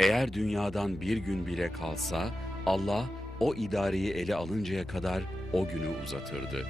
Eğer dünyadan bir gün bile kalsa Allah o idareyi ele alıncaya kadar o günü uzatırdı.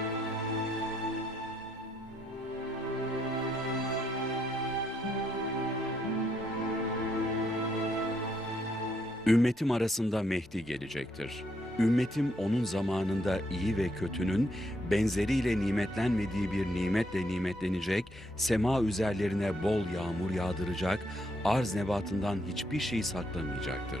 Ümmetim arasında Mehdi gelecektir. Ümmetim onun zamanında iyi ve kötünün benzeriyle nimetlenmediği bir nimetle nimetlenecek, sema üzerlerine bol yağmur yağdıracak, arz nebatından hiçbir şey saklamayacaktır.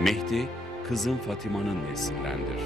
Mehdi, kızım Fatima'nın neslindendir.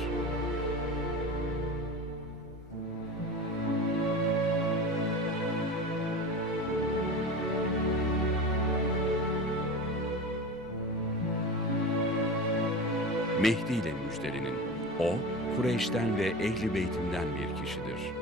Mehdi ile müjdelinin. O, Kureyş'ten ve Ehli Beytim'den bir kişidir.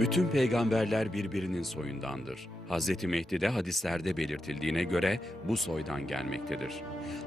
Bütün peygamberler birbirinin soyundandır. Hz. Mehdi de hadislerde belirtildiğine göre bu soydan gelmektedir.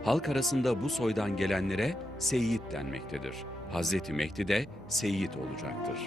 Halk arasında bu soydan gelenlere Seyyid denmektedir. Hz. Mehdi de Seyyid olacaktır.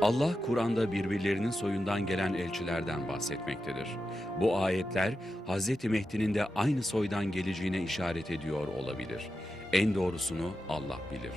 Allah Kur'an'da birbirlerinin soyundan gelen elçilerden bahsetmektedir. Bu ayetler Hz. Mehdi'nin de aynı soydan geleceğine işaret ediyor olabilir. En doğrusunu Allah bilir.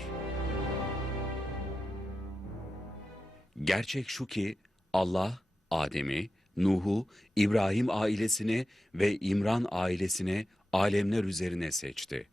Gerçek şu ki Allah Adem'i, Nuh'u, İbrahim ailesini ve İmran ailesini alemler üzerine seçti.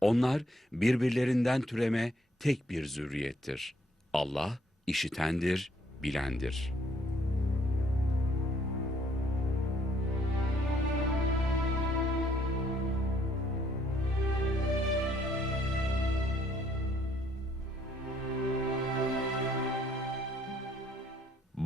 Onlar birbirlerinden türeme tek bir zürriyettir. Allah işitendir, bilendir.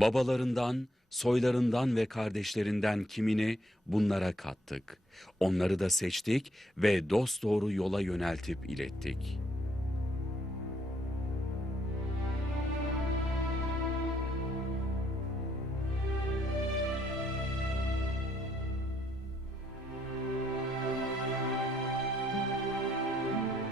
Babalarından, soylarından ve kardeşlerinden kimini bunlara kattık. Onları da seçtik ve dosdoğru yola yöneltip ilettik.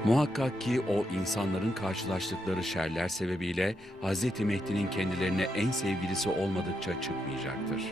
Muhakkak ki o insanların karşılaştıkları şerler sebebiyle Hz. Mehdi'nin kendilerine en sevgilisi olmadıkça çıkmayacaktır.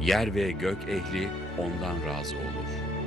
Yer ve gök ehli ondan razı olur.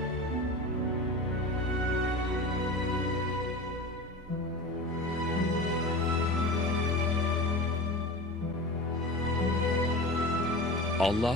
Allah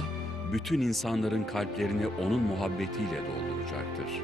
bütün insanların kalplerini onun muhabbetiyle dolduracaktır.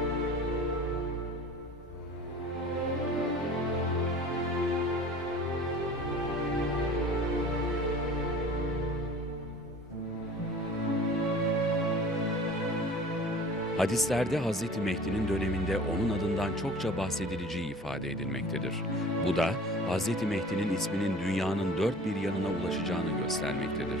Hadislerde Hz. Mehdi'nin döneminde onun adından çokça bahsedileceği ifade edilmektedir. Bu da Hz. Mehdi'nin isminin dünyanın dört bir yanına ulaşacağını göstermektedir.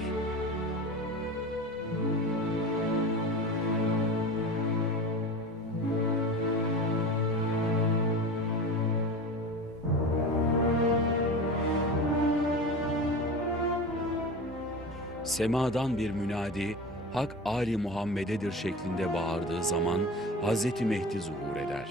Semadan bir münadi, Hak Ali Muhammed'edir şeklinde bağırdığı zaman Hz. Mehdi zuhur eder.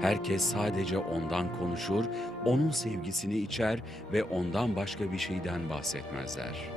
Herkes sadece ondan konuşur, onun sevgisini içer ve ondan başka bir şeyden bahsetmezler.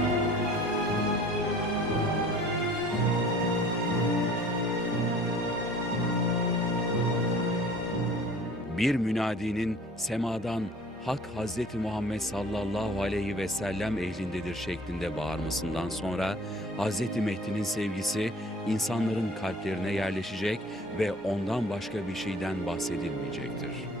Bir münadinin semadan Hak Hazreti Muhammed sallallahu aleyhi ve sellem ehlindedir şeklinde bağırmasından sonra Hazreti Mehdi'nin sevgisi insanların kalplerine yerleşecek ve ondan başka bir şeyden bahsedilmeyecektir.